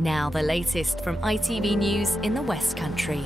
Now, the latest from ITV News in the West Country.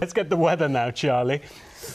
Let's get the weather now, Charlie.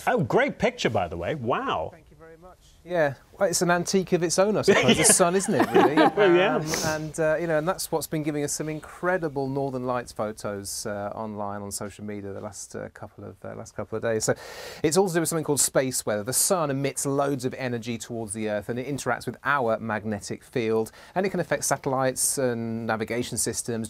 Oh, great picture, by the way. Wow. Thank you very much. Yeah, well, it's an antique of its own, I suppose. the sun, isn't it? Really. well, yeah. Um, and uh, you know, and that's what's been giving us some incredible Northern Lights photos uh, online on social media the last uh, couple of uh, last couple of days. So it's all to do with something called space weather. The sun emits loads of energy towards the Earth, and it interacts with our magnetic field, and it can affect satellites and navigation systems,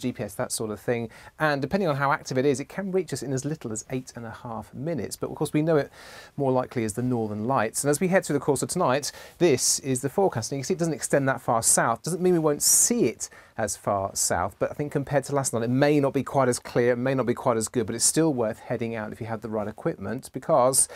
GPS, that sort of thing. And depending on how active it is, it can reach us in as little as eight and a half minutes. But of course, we know it more likely as the Northern Lights. And as we head through the course of tonight, this is the forecasting. You can see it doesn't extend that far south. Doesn't mean we won't see it as far south, but I think compared to last night, it may not be quite as clear, it may not be quite as good, but it's still worth heading out if you have the right equipment because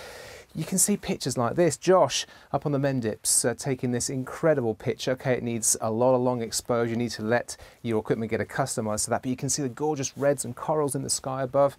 you can see pictures like this. Josh up on the Mendips uh, taking this incredible picture. Okay, it needs a lot of long exposure. You need to let your equipment get accustomed to that, but you can see the gorgeous reds and corals in the sky above.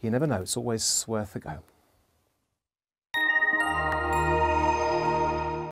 You never know, it's always worth a go.